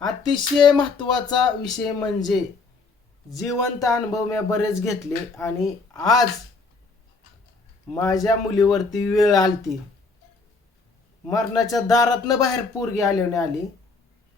अतिशय महत्त्वाचा विषय म्हणजे जिवंत अनुभव मी बरेच घेतले आणि आज माझ्या मुलीवरती वेळ आलती. मरणाच्या दारातनं बाहेर पोरगी आल्याने आली.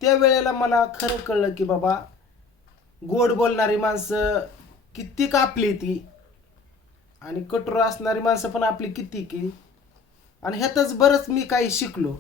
त्या वेळेला मला खरं कळलं की बाबा गोड बोलणारी माणसं किती कापली ती. आणि कठोर असणारी माणसं पण आपली किती की. आणि ह्यातच बरंच मी काही शिकलो.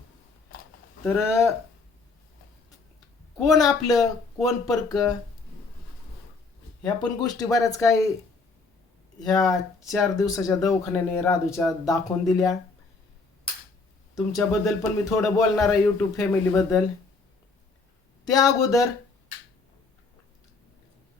तर कोण आपलं कोण परक? ह्या पण गोष्टी बऱ्याच काही ह्या चार दिवसाच्या दवाखान्याने राधूच्या दाखवून दिल्या. तुमच्याबद्दल पण मी थोडं बोलणार आहे यूट्यूब फॅमिलीबद्दल त्या अगोदर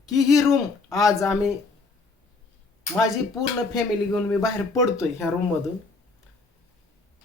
की ही रूम आज आम्ही माझी पूर्ण फॅमिली घेऊन मी बाहेर पडतोय ह्या रूममधून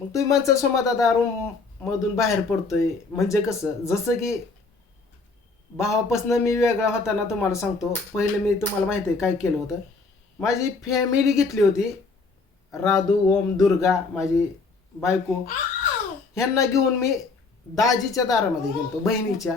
मग तुम्ही माणसासोबत आता रूममधून बाहेर पडतोय. म्हणजे कसं? जसं की भावापासून मी वेगळा होताना तुम्हाला सांगतो. पहिलं मी तुम्हाला माहिती आहे काय केलं होतं? माझी फॅमिली घेतली होती. राधू ओम दुर्गा माझी बायको. ह्यांना घेऊन मी दाजीच्या दारामध्ये गेलो बहिणीच्या.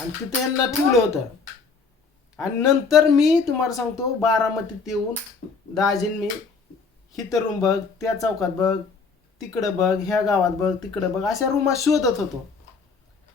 आणि तिथे ह्यांना ठेवलं होतं. आणि नंतर मी तुम्हाला सांगतो बारामतीत येऊन दाजीन मी हिथं रूम बघ त्या चौकात बघ तिकडं बघ ह्या गावात बघ तिकडं बघ अशा रूमा शोधत होतो.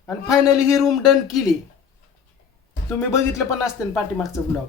आणि फायनली ही रूम डन केली. तुम्ही बघितलं पण असते ना पाठीमागचं ब्लॉग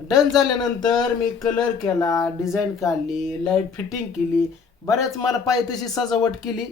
डन झाल्यानंतर मी कलर केला डिझाईन काढली लाइट फिटिंग केली. बऱ्याच मला पाहिजे तशी सजावट केली.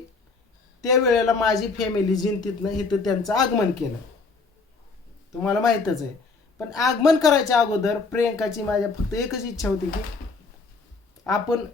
त्या वेळेला माझी फॅमिली जिंतीतनं इथं त्यांचं आगमन केलं. तुम्हाला माहीतच आहे. पण आगमन करायच्या अगोदर प्रियंकाची माझ्या फक्त एकच इच्छा होती की आपण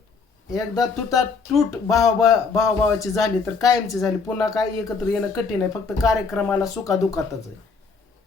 एकदा तुटा तूट भावा भावाभावाची झाली तर कायमची झाली. पुन्हा काय एकत्र येणं कठीण आहे. फक्त कार्यक्रमाला सुखादुखातच आहे.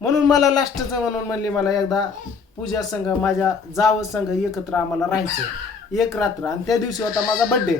म्हणून मला लास्टचं म्हणून म्हणली मला एकदा पूजा संघ माझ्या जावं संघ एकत्र आम्हाला राहायचं एक रात्र. आणि त्या दिवशी होता माझा बड्डे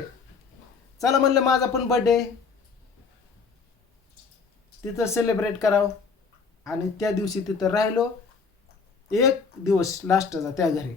चला म्हणलं माझा पण बड्डे तिथं सेलिब्रेट करावं. आणि त्या दिवशी तिथं राहिलो. एक दिवस लास्टचा त्या घरी.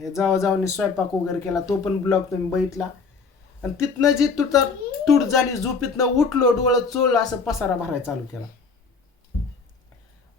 हे जावा जाऊन स्वयंपाक वगैरे केला तो पण ब्लॉग तुम्ही बघितला. आणि तिथनं जी तुटा तूट झाली झोपीतनं उठलो डोळं चोळलं असं पसारा भरायला चालू केला.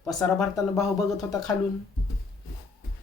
पसारा भरताना भाऊ बघत होता खालून.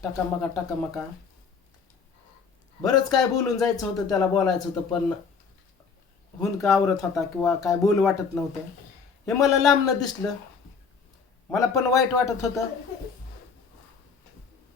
टाकामाका टाकामाका. बरंच काय बोलून जायचं होतं त्याला बोलायचं होतं पण हुंदका आवरत होता किंवा काय बोल वाटत नव्हतं. हे मला लांबनं दिसलं. मला पण वाईट वाटत होतं.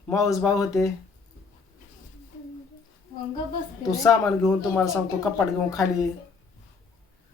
माऊस भाऊ होते. तो सामान घेऊन तुम्हाला सांगतो कपाट घेऊन खाली.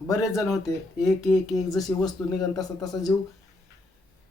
बरेच जण होते एक एक एक जशी वस्तू निघन तसा तसा जीव.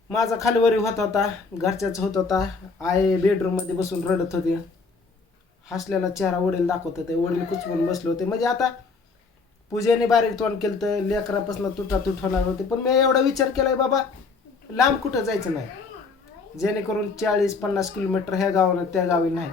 माझा खालीवरी होत होता घरच्याच होत होता. आई बेडरूममध्ये बसून रडत होते. हसलेला चेहरा वडील दाखवत होते वडील कुचवून बसले होते. म्हणजे आता पूजेने बारीक तोंड केलं तर लेकरापासून तुटा तुट होणार होते. पण मी एवढा विचार केलाय बाबा लांब कुठं जायचं नाही. जेणेकरून चाळीस पन्नास किलोमीटर ह्या गावाला त्या गावी नाही.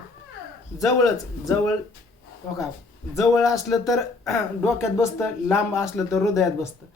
जवळच जवळ हो का जवळ असलं तर डोक्यात बसतं लांब असलं तर हृदयात बसतं.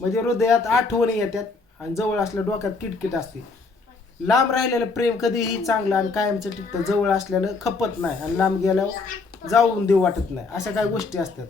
म्हणजे हृदयात आठवणी येतात आणि जवळ असलं डोक्यात किटकिट असते. लांब राहिलेलं प्रेम कधीही चांगलं आणि कायमचं टिकतं. जवळ असलेलं खपत नाही आणि लांब गेल्यावर जाऊन देऊ वाटत नाही. अशा काही गोष्टी असतात.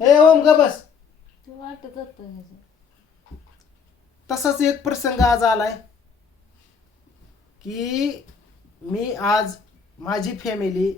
हे ओम ग बस. तू वाटत होत तसाच एक प्रसंग आज आलाय की मी आज माझी फॅमिली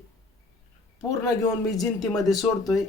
पूर्ण घेऊन मी जिंतीमध्ये सोडतोय.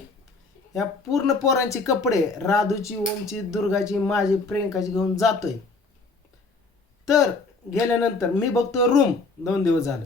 या पूर्ण पोरांचे कपडे राधूची ओमची दुर्गाची माझी प्रियंकाची घेऊन जातोय. तर गेल्यानंतर मी बघतो रूम दोन दिवस झाले.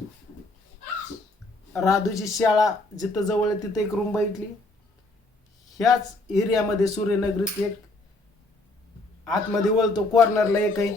राधूची शाळा जिथं जवळ आहे तिथं एक रूम बघितली. ह्याच एरियामध्ये सूर्यनगरीत एक आतमध्ये वळतो कॉर्नरला एक आहे.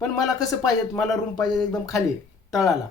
पण मला कसं पाहिजेत? मला रूम पाहिजे एकदम खाली तळाला.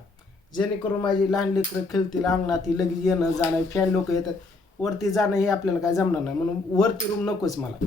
जेणेकरून माझी लहान लेकरं खेळतील अंगणात ती लगेच येणं जाणं फॅन लोक येतात. वरती जाणं हे आपल्याला काय जमणार नाही. म्हणून वरती रूम नकोच मला.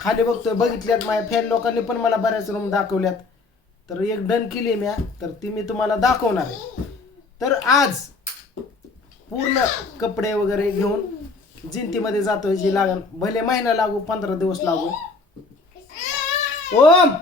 खाली बघतोय बघितल्यात माझ्या फॅन लोकांनी पण मला बऱ्याच रूम दाखवल्यात. तर एक डन केली मी तर ती मी तुम्हाला दाखवणार आहे. तर आज पूर्ण कपडे वगैरे घेऊन जिंतीमध्ये जातोय जी लागन भले महिना लागू पंधरा दिवस लागू. ओम!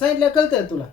सांगितलं कळतंय तुला?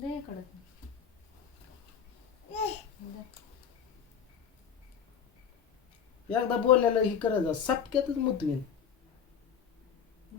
दे इकडं. एकदा बोलायला हे करायचं सपक्यातच मुतवीन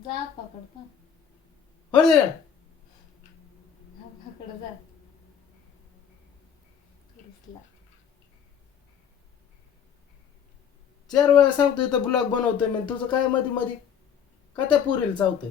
जा आपाकडं पण. हो रे. जा. दिसला. चार वेळा सांगतोय तर ब्लॉग बनवतोय मी तुझं काय मध्ये मध्ये का त्या पुरीला चावतोय?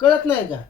कळत नाही का?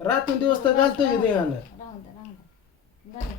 रातून दिवस तर घालतोय की देवानं? राहून द्या राहून द्या बरं.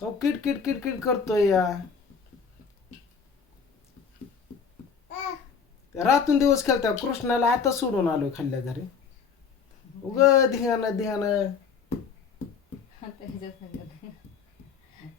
तो किट किट किट किट करतोय या. रातून दिवस खेळतोय. कृष्णाला आता सोडून आलोय खाल्ल्या घरी. उग आता ह्याच्या संगत.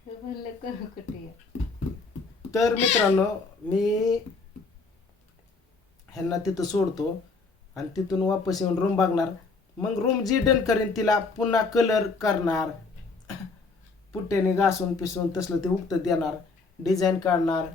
हे बोलले करू कुठे तर मित्रांनो मी ह्यांना तिथं सोडतो आणि तिथून वापस येऊन रूम बघणार. मग रूम जी डन करेन तिला पुन्हा कलर करणार. पुट्ट्याने घासून पिसून तसलं ते उक्त देणार. डिझाईन काढणार.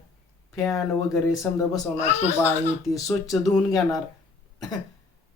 फॅन वगैरे समजा बसवणार तुबा हे ती स्वच्छ धुवून घेणार.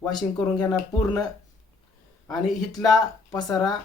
वॉशिंग करून घेणार पूर्ण. आणि इथला पसारा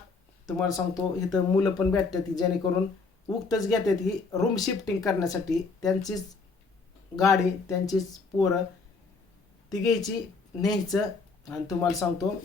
तुम्हाला सांगतो इथं मुलं पण भेटतात की जेणेकरून उगतच घेतात ही रूम शिफ्टिंग करण्यासाठी. त्यांचीच गाडी त्यांचीच पोरं ती घ्यायची न्यायचं. आणि तुम्हाला सांगतो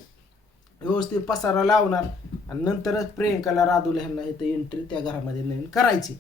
व्यवस्थित पसारा लावणार आणि नंतरच प्रियंकाला राधूला ह्यांना इथं एंट्री त्या घरामध्ये नवीन करायची.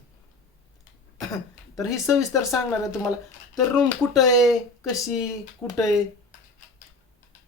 तर ही सविस्तर सांगणार आहे तुम्हाला. तर रूम कुठं आहे? कशी? कुठं आहे?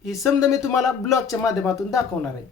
ही समजा मी तुम्हाला ब्लॉगच्या माध्यमातून दाखवणार आहे.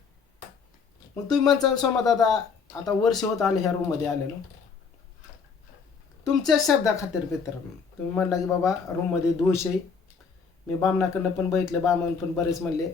मग तुम्ही म्हणता सोमा दादा आता वर्ष होत आले ह्या रूममध्ये आलेलो. तुमच्या शब्दा खातीर मित्रांनो तुम्ही म्हणला की बाबा रूममध्ये दोष आहे. मी बामणाकडनं पण बघितलं बामण पण बरेच म्हणले.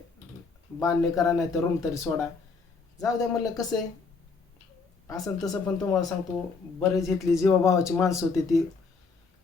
बांधणे करा नाही तर रूम तरी सोडा. जाऊ द्या म्हणलं कसं आहे? असं तसं पण तुम्हाला सांगतो बरेच इथली जीवाभावाची माणसं होती ती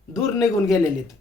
दूर निघून गेलेली आहेत.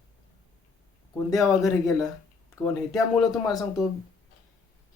कोण देवा घरी गेलं कोण हे. त्यामुळं तुम्हाला सांगतो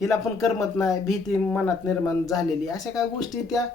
हिला पण करमत नाही भीती मनात निर्माण झालेली अशा काय गोष्टी त्या?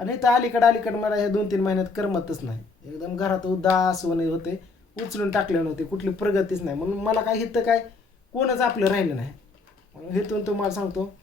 आणि इथं अलीकडं अलीकडं मला ह्या दोन तीन महिन्यात करमतच नाही. एकदम घरात उदास होणे होते उचलून टाकले नव्हते कुठली प्रगतीच नाही. म्हणून मला काय इथं काय? कोणच आपलं राहिलं नाही. म्हणून इथून तुम्हाला सांगतो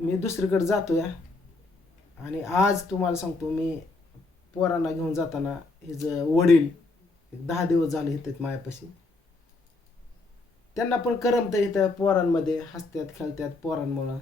मी दुसरीकडे जातो या आणि आज तुम्हाला सांगतो मी पोरांना घेऊन जाताना हिचं वडील एक दहा दिवस झाले इथे मायापाशी. त्यांना पण करमतं इथं पोरांमध्ये हसत्यात खेळत्यात पोरांमुळं.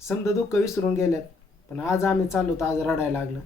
समजा दुःख विसरून गेल्यात पण आज आम्ही चाललो तर आज रडायला लागलं.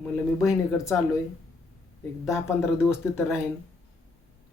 म्हणलं मी बहिणीकडे चाललोय एक दहा पंधरा दिवस तिथं राहीन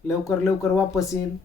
लवकर लवकर वापस येईन.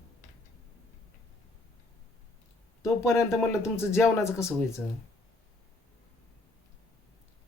तोपर्यंत म्हणलं तुमचं जेवणाचं कसं व्हायचं?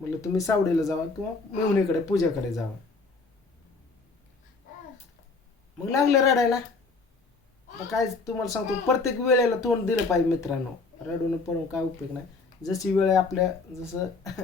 म्हणलं तुम्ही सावडीला जावा किंवा मेहुणीकडे पूजाकडे जावा. मग लागलं रडायला. आता काय तुम्हाला सांगतो प्रत्येक वेळेला तोंड दिलं पाहिजे मित्रांनो. रडून पडून काय उपयोग नाही. जशी वेळ आपल्या जसं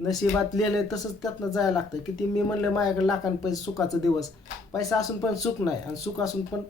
नशिबात लिहिलंय तसंच त्यातनं जायला लागतं. किती मी म्हणलं माझ्याकडे लाखांनी पैसे सुखाचा दिवस. पैसा असून पण सुख नाही आणि सुख असून पण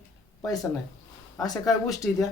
पैसा नाही. अशा काय गोष्टी द्या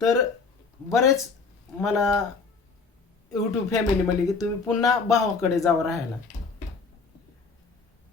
तर बरेच मला यूट्यूब फॅमिली म्हणली की तुम्ही पुन्हा भावाकडे जावं राहायला.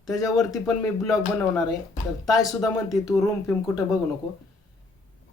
त्याच्यावरती पण मी ब्लॉग बनवणार आहे. तर तायसुद्धा म्हणते तू रूम फिम कुठं बघू नको.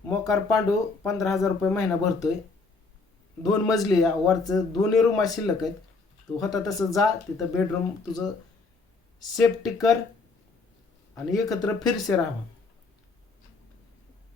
मोकार पांडू पंधरा हजार रुपये महिना भरतोय. दोन मजली या वरचं दोन्ही रूम शिल्लक आहेत. तू होता तसं जा तिथं बेडरूम तुझं सेफ्टी कर आणि एकत्र फिरसे राहा.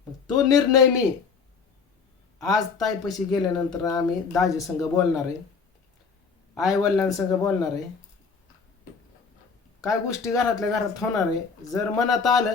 मग तो निर्णय मी आज ताईपाशी गेल्यानंतर आम्ही दाजी संघ बोलणार आहे. आई वडिलांसंग बोलणार आहे. काय गोष्टी घरातल्या घरात होणार आहे? जर मनात आलं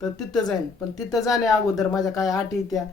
तर तिथं जाईन. पण तिथं जाण्या अगोदर माझ्या काय अटी त्या?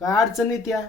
काय अडचणी त्या?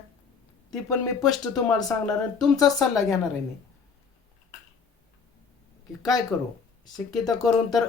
ती पण मी स्पष्ट तुम्हाला सांगणार आणि तुमचाच सल्ला घेणार आहे मी. की काय करू? शक्यता करून तर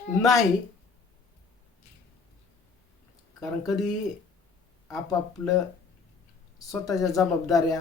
नाही. कारण कधी आपापलं स्वतःच्या जबाबदाऱ्या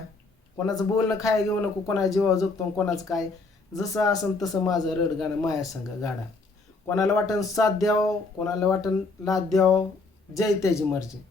कोणाचं बोलणं खाय घेऊ नको कोणाच्या जीवावर जगतो कोणाचं काय जसं असन तसं माझं रडगाणं माया संग गाडा कोणाला वाटण साथ द्यावं कोणाला वाटण लाद द्यावं जय त्याची मर्जी.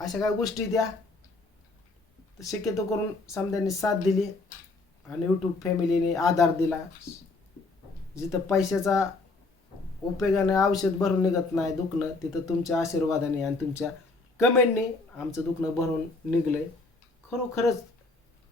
अशा काय गोष्टी द्या. तर शक्यतो करून समद्यांनी साथ दिली आणि यूट्यूब फॅमिलीने आधार दिला. जिथं पैशाचा उपयोगाने औषध भरून निघत नाही दुखणं तिथं तुमच्या आशीर्वादाने आणि तुमच्या कमेंटनी आमचं दुखणं भरून निघलंय. खरोखरच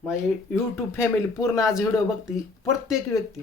माझी यूट्यूब फॅमिली पूर्ण आज व्हिडिओ बघते प्रत्येक व्यक्ती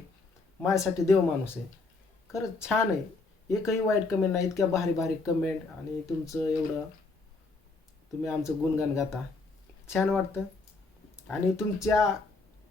माझ्यासाठी देव माणूस आहे. खरंच छान आहे. एकही वाईट कमेंट नाही इतक्या भारी भारी कमेंट आणि तुमचं एवढं तुम्ही आमचं गुणगान गाता. छान वाटतं. आणि तुमच्या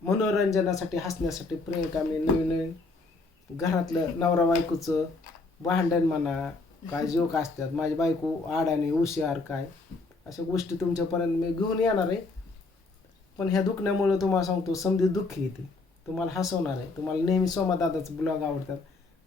मनोरंजनासाठी हसण्यासाठी प्रियंका मी नवीन नवीन घरातलं नवरा बायकोचं भांडण म्हणा काय जोक असतात माझी बायको आडाने हुशार काय अशा गोष्टी तुमच्यापर्यंत मी घेऊन येणार आहे. पण ह्या दुखण्यामुळे तुम्हाला सांगतो समधी दुःखी येते. तुम्हाला हसवणार आहे. तुम्हाला नेहमी सोमादादाचं ब्लॉग आवडतात.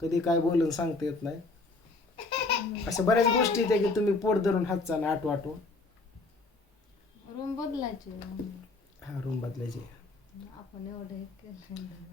कधी काय बोलून सांगता येत नाही. अशा बऱ्याच गोष्टी आहेत की तुम्ही पोट धरून हातचा ना आठवा आठवा रूम बदलायची. हा रूम बदलायची. आपण एवढं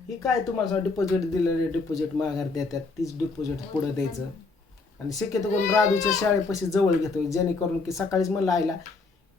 हे काय तुम्हाला डिपॉझिट दिलेले डिपॉझिट माघार देतात. तीच डिपॉझिट पुढं द्यायचं. आणि शक्यतो करून राधूच्या शाळेपाशी जवळ घेतो जेणेकरून की सकाळीच म्हणलं आईला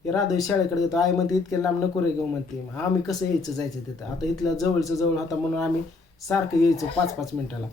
की राधू शाळेकडे जातो. आई म्हणते इतके लांब नको रे घेऊ म्हणते. मग आम्ही कसं यायचं जायचं तिथं? आता इथल्या जवळचं जवळ होता म्हणून आम्ही सारखं यायचो पाच पाच मिनिटाला.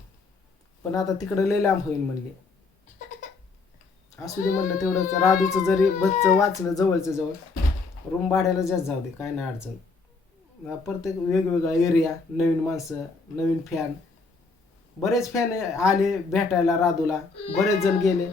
पण आता तिकडं लय लांब होईल म्हणजे असू दे म्हणलं तेवढंच. राधूचं जरी बसचं वाचलं जवळचं जवळ रूम भाड्याला जास्त जाऊ दे काय नाही अडचण. प्रत्येक वेगवेगळा एरिया नवीन माणसं नवीन फॅन बरेच फॅन आले भेटायला राधूला. बरेच जण गेले.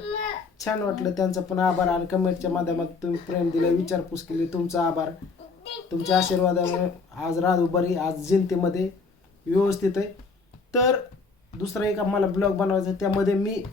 छान वाटलं त्यांचं पण आभार आणि कमेंटच्या माध्यमातून तुम्ही प्रेम दिलं विचारपूस केली. तुमचा आभार. तुमच्या आशीर्वादामुळे आज राधू बरी आज जिंतीमध्ये व्यवस्थित आहे. तर दुसरा एक आम्हाला ब्लॉग बनवायचा आहे, त्यामध्ये मी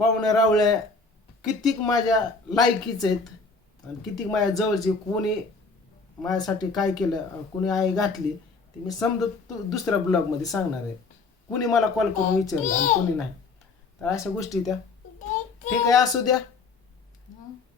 पाहुण्या रावळ्या कितीक माझ्या लायकीच आहेत आणि कितीक माझ्या जवळचे कोणी माझ्यासाठी काय केलं कोणी आई घातली ते मी समजा तू दुसऱ्या ब्लॉगमध्ये सांगणार आहे. कुणी मला कॉल करून विचारलं आणि कोणी नाही. तर अशा गोष्टी त्या. ठीक आहे असू द्या.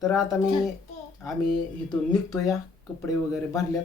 तर आता मी आम्ही इथून निघतो या कपडे वगैरे भरल्यात.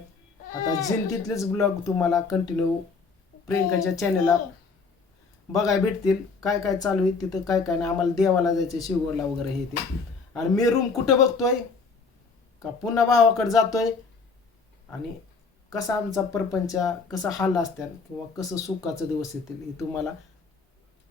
आता जिंतीतलेच ब्लॉग तुम्हाला कंटिन्यू प्रियंकाच्या चॅनलला बघायला भेटतील. काय काय चालू आहे तिथं काय काय नाही. आम्हाला देवाला जायचं शिवगडला वगैरे हे ते. आणि मी रूम कुठं बघतोय? का पुन्हा भावाकडे जातोय? आणि कसा आमचा परपंच कसं हाल असतात किंवा कसं सुखाचं दिवस येतील हे तुम्हाला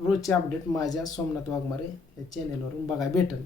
रोजचे अपडेट माझ्या सोमनाथ वाघमारे या चॅनेलवरून बघायला भेटेल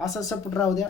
असा सपोर्ट राहू द्या.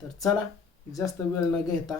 तर चला जास्त वेळ न घेता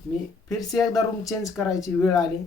मी फिरसे एकदा रूम चेंज करायची वेळ आली.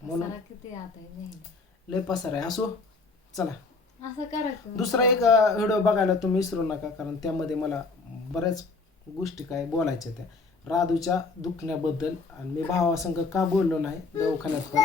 म्हणून लय पसार आहे. असो चला. दुसरा एक व्हिडिओ बघायला तुम्ही विसरू नका कारण त्यामध्ये मला बऱ्याच गोष्टी काय बोलायच्या त्या. राधूच्या दुखण्याबद्दल आणि मी भावासंग का बोललो नाही दवाखान्यात पण.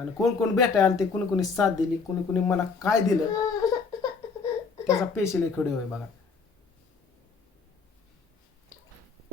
आणि कोण कोण भेटायला आले ते कोणी कोणी साथ दिली कोणी कोणी मला काय दिलं त्याचा पेशल एक व्हिडिओ आहे बघा.